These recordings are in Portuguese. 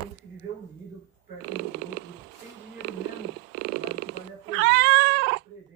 temos que viver unido, perto um do outro, sem dinheiro mesmo, mas que vale a pena. Aqui,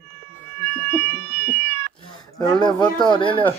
Eu levanto a orelha.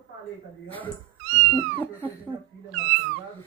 Eu falei, tá ligado? Eu proteger minha filha, mano, tá ligado?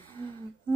É,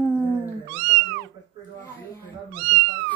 eu falei, eu peço perdão a Deus, tá ligado? Mas eu falo que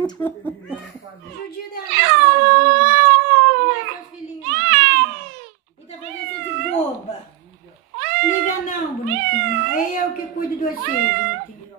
eu tô proteger, eu falei. Judia dela, não é seu filhinho. E tá fazendo você de boba. Liga não, bonitinha. É eu que cuido você, bonitinha.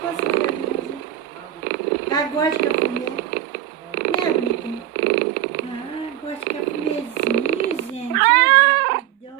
Posso ter a gosta que eu comer? Né, bonitinha? Ah, gosta que eu comerzinho, gente. Ai, que dó.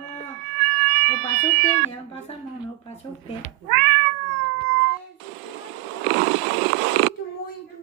Eu passo o pé, né? Não passa a mão, não. Eu passo o pé. Muito, muito.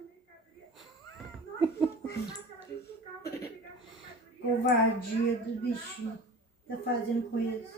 Covardia do bichinho. Tá fazendo com eles.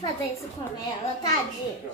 Fazer isso com ela, tadinha.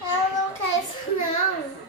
Ela não quer isso, não.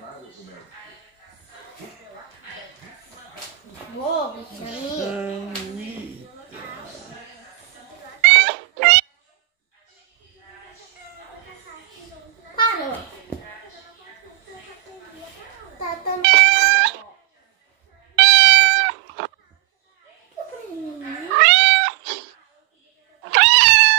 Bobo, Samir.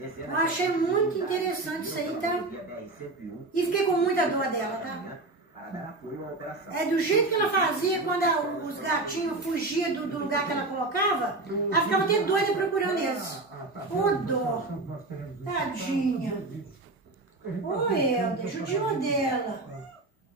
Eu achei muito interessante isso aí, tá? E fiquei com muita dor dela, tá? É do jeito que ela fazia quando a- os gatinhos fugiam do, do lugar que ela colocava, ela ficava até doida procurando eles. Ô dó, tadinha. Ô Helder, judiou dela.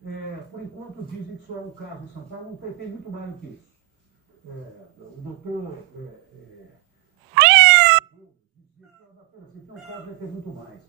É, por enquanto dizem que só é um caso em São Paulo, não tem, tem muito mais do que isso. É, o doutor é, um ter muito mais.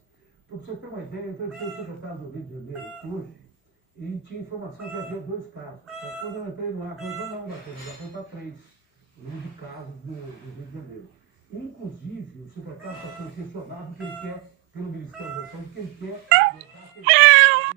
Então, para você ter uma ideia, eu entrevistei o secretário do Rio de Janeiro hoje e tinha informação que havia dois casos. Só que quando eu entrei no ar, eu falei, não, Datena, já conta três. Número de casos do, do Rio de Janeiro. Inclusive, o secretário está sendo questionado que ele quer, pelo Ministério da Saúde, que ele quer botar a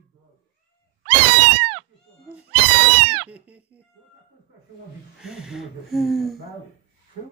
Outra coisa que eu achei um absurdo hoje aqui no Estado foi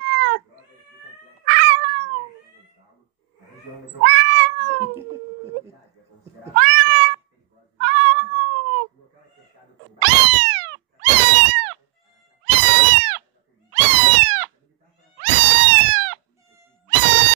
Wow!